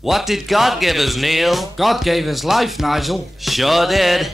What did God give us, Neil? God gave us life, Nigel. Sure did.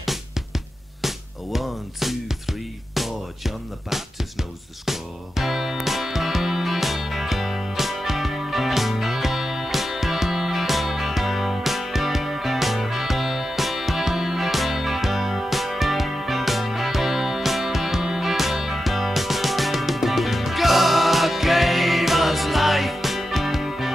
One, two, three, four. John the Baptist knows the score.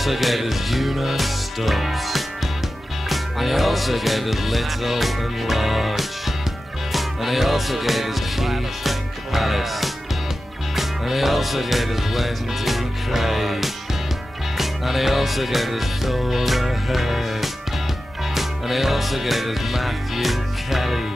Also gave us Una Stubbs. And he also gave us Little and Large. And he also gave us Keith Harris. And he also gave us Wendy Craig. And he also gave us Thora Hird. And he also gave us Matthew Kelly.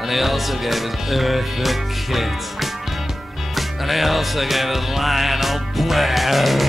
And he also gave us Eartha Kitt. And he also gave us Lionel Blair.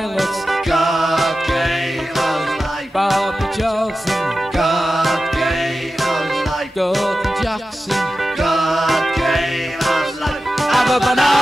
Pilate, God gave us life. Bobby Johnson, God gave us life. Gordon Jackson. God gave us life. Have a banana.